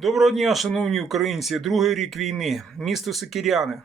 Доброго дня, шановні українці, другий рік війни, місто Сокиряне.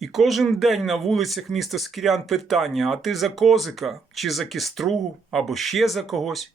І кожен день на вулицях міста Сокирян питання: а ти за козика чи за кістругу, або ще за когось?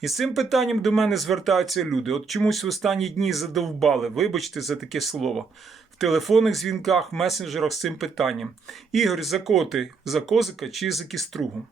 І цим питанням до мене звертаються люди. От чомусь в останні дні задовбали, вибачте за таке слово, в телефонних дзвінках, месенджерах з цим питанням. Ігор, за кого? За козика чи за кістругу?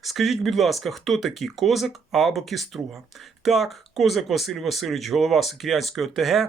Скажіть, будь ласка, хто такий козак або кіструга? Так, козак Василь Васильович, голова Сокирянської ОТГ,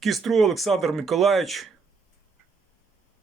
кіструга Олександр Миколаївич.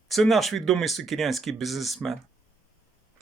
Це наш відомий сокирянський бізнесмен.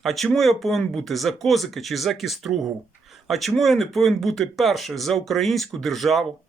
А чому я повинен бути за козика чи за кістругу? А чому я не повинен бути перше за українську державу?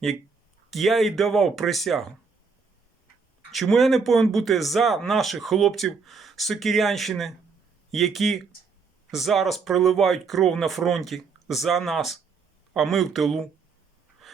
Як я їй давав присягу. Чому я не повинен бути за наших хлопців Сокирянщини, які зараз проливають кров на фронті за нас, а ми в тилу?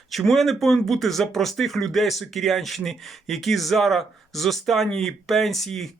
Чому я не повинен бути за простих людей Сокирянщини, які зараз з останньої пенсії,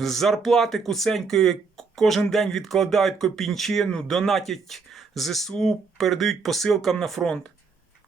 зарплати куценької кожен день відкладають копінчину, донатять ЗСУ, передають посилкам на фронт?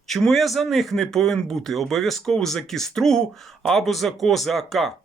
Чому я за них не повинен бути? Обов'язково за кістругу або за козака?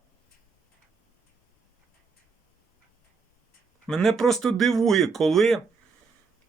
Мене просто дивує, коли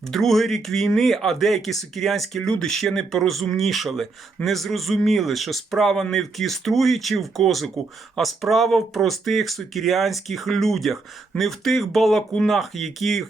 другий рік війни, а деякі сокірянські люди ще не порозумнішали, не зрозуміли, що справа не в кістругі чи в козику, а справа в простих сокірянських людях, не в тих балакунах, які,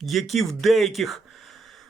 які в деяких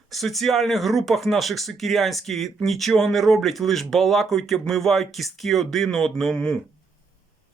соціальних групах наших сокірянських нічого не роблять, лише балакають, обмивають кістки один одному.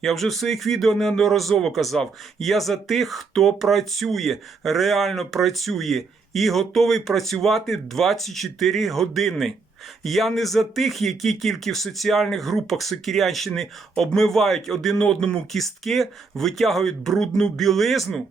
Я вже в своїх відео неодноразово казав: я за тих, хто працює, реально працює і готовий працювати 24 години. Я не за тих, які тільки в соціальних групах Сокірянщини обмивають один одному кістки, витягують брудну білизну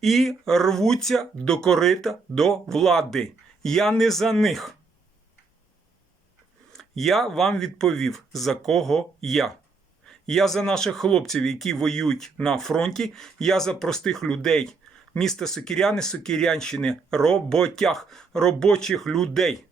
і рвуться до корита до влади. Я не за них. Я вам відповів, за кого я. Я за наших хлопців, які воюють на фронті. Я за простих людей міста Сокіряни, Сокірянщини, роботяг, робочих людей.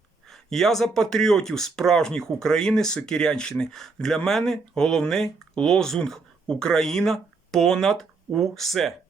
Я за патріотів справжніх України, Сокірянщини. Для мене головний лозунг Україна понад усе.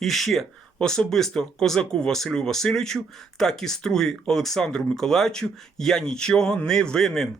І ще особисто козаку Василю Васильовичу, так і струги Олександру Миколаївичу я нічого не винен.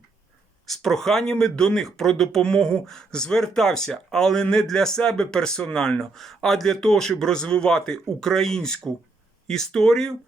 З проханнями до них про допомогу звертався, але не для себе персонально, а для того, щоб розвивати українську історію,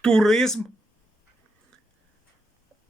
туризм,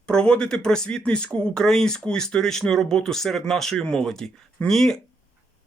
проводити просвітницьку українську історичну роботу серед нашої молоді. Ні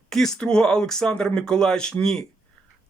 Кіструга Олександр Миколаївич, ні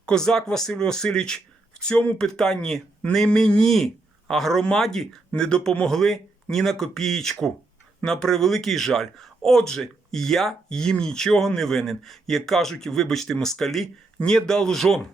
Козак Василь Васильович в цьому питанні не мені, а громаді не допомогли ні на копієчку. На превеликий жаль. Отже, я їм нічого не винен. Як кажуть, вибачте, москалі, не должен.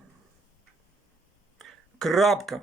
Крапка.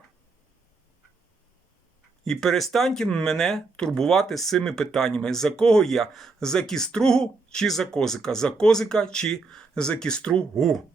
І перестаньте мене турбувати з цими питаннями. За кого я? За кістругу чи за козика? За козика чи за кістругу?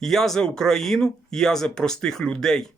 Я за Україну, я за простих людей,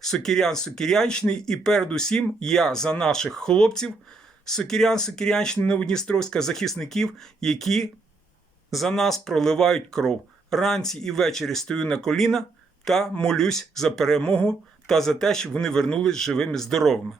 Сокірян Сокірянщини, і передусім я за наших хлопців, Сокірян Сокірянщини Новодністровська, захисників, які за нас проливають кров. Ранці і ввечері стою на коліна та молюсь за перемогу та за те, щоб вони вернулись живими, здоровими.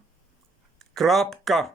Крапка.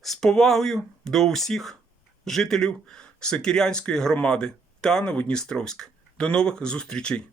З повагою до усіх жителів Сокірянської громади та Новодністровськ. До нових зустрічей!